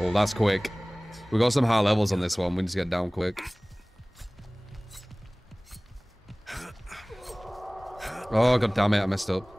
Oh, that's quick. We got some high levels on this one. We need to get down quick. Oh, god damn it, I messed up.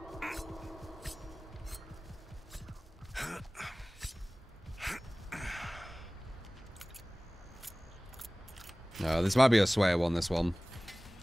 No, this might be a swear one, this one.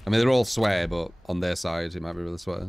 I mean, they're all swear, but on their side, it might be really swear.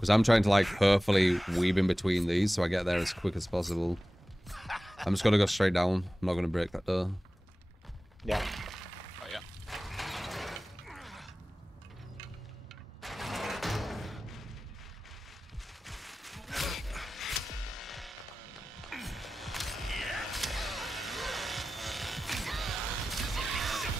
Because I'm trying to, like, perfectly weave in between these so I get there as quick as possible. I'm just going to go straight down. I'm not going to break that door. Yeah. Oh, yeah.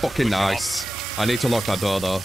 Fucking nice. I need to lock that door, though.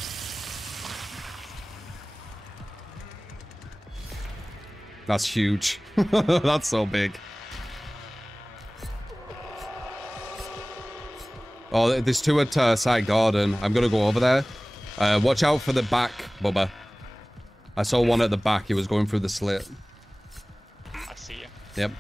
That's huge. That's so big. Oh, there's two at uh, side garden. I'm gonna go over there. Uh, watch out for the back, Bubba. I saw one at the back. He was going through the slit. I see you. Yep.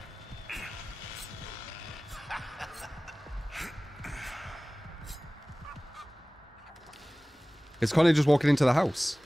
Is Connie just walking into the house?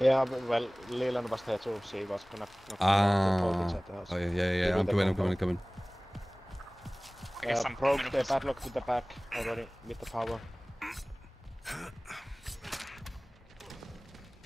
Yeah, well, Leland was there to see what's gonna knock Ah. the voltage at. Oh, yeah, yeah, He yeah. will I'm coming, I'm coming, I'm coming. I guess Uh, I'm broke coming the with- padlock with the back already, with the power.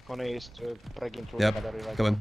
Connie is uh, breaking through Yep, the battery right coming.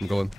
I'm going.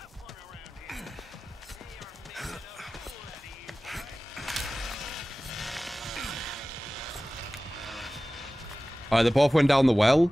Alright, they both went down the well.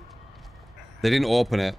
They didn't open it.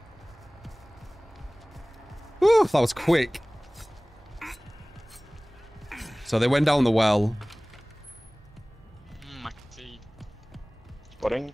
Whew, that was quick. So they went down the well. Mm, I can see. Spotting.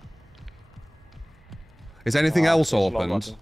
Is anything Ah, else opened?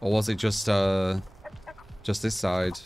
Or was it just, uh... Just this side?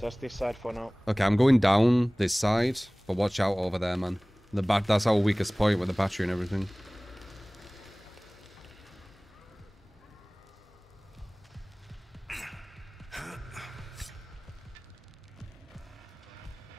Just this side for now. Okay, I'm going down this side, but watch out over there, man. The bat that's our weakest point with the battery and everything.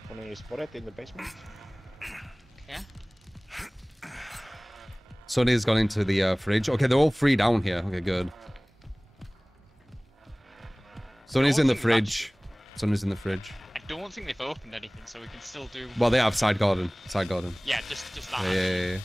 Connie is spotted in the basement. Yeah. Sonny's gone into the uh, fridge. Okay, they're all three down here. Okay, good. Sonny's in the think fridge. Sonny's in the fridge. I don't think they've opened anything, so we can still do. Well, they have side garden. Side garden. Yeah, just just that. Yeah, yeah, yeah, yeah.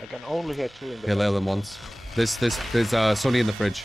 I can only hear two in the Yeah, Leland once. There's, there's, there's uh, Sonny in the fridge.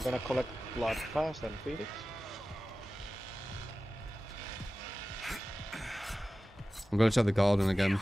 I'm gonna collect blood fast and feed it. I'm gonna check the garden again.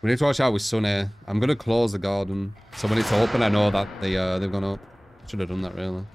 We need to watch out with Sonny. I'm gonna close the garden. So when it's open, I know that they uh, they've gone up. Should have done that really.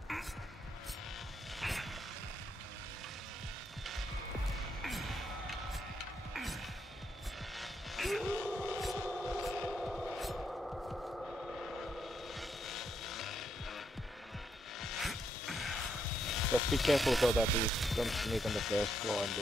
Be careful so that we don't sneak on the first floor and do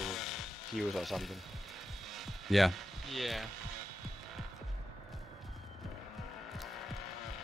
fuse or something. Yeah. Yeah.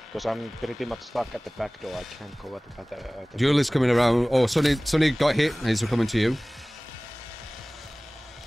Because I'm pretty much stuck at the back door. I can't go at the back. At the Julie's coming around. Oh, Sonny, Sonny got hit. He's coming to you.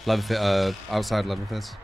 Leatherface, uh, outside Leatherface.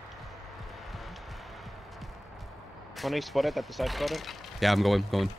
Connie spotted at the side corner. Yeah, I'm going, going.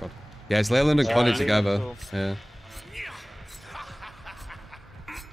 God. Yeah, it's Leland and Connie Leland together. too. Yeah.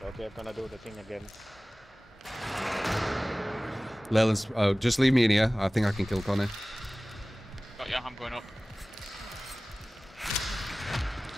Okay, I'm gonna do the thing again. Leland's, oh, just leave me in here. I think I can kill Connie. Got ya. I'm going up.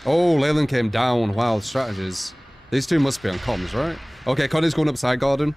Oh, Leland came down. Wow, strategies. These two must be on comms, right? Okay, Connie's going up side garden.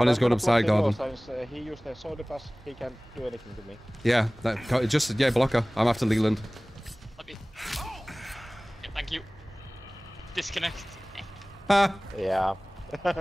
Connie's I'm going gonna up side block the garden. door uh, he used the sword pass, he can't do anything to me. Yeah, that, just, yeah, blocker. I'm after Leland. Let me. Yeah, thank you. Disconnect. Ah. Yeah,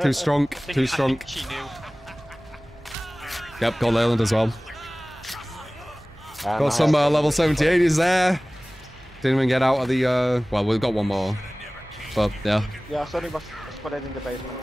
Too strong. Think, Too strong. think she knew. Yep, got Leland as well. Ah, Got some uh, level 78 is there. Didn't even get out of the, uh, well, we've got one more. But, yeah. Yeah, Sonny was spotted in the basement.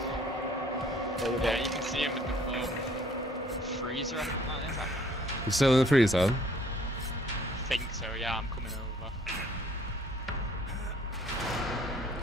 There. Yeah, you can see him with the club. Freezer, I think that is. I He's still in the freezer. I think so, yeah, I'm coming over.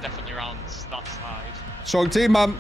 Definitely around that side. Strong team, man.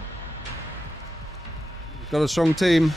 Got a strong team.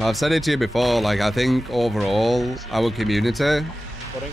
I've said it to you before, like, I think overall, our community Spotting.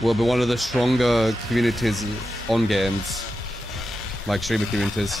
Will be one of the stronger communities on games. Like, streamer communities.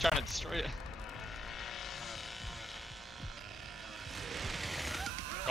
Trying to destroy it.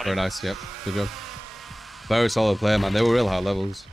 Very nice, yep. Good job. Very solid player, man. They were real high levels.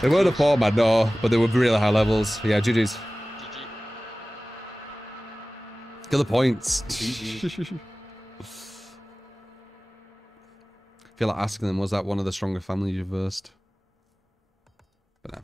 They weren't a poor man, no, but they were really high levels. Yeah, GG's. GG. Get the points. Feel like asking them, was that one of the stronger families you've versed? But no.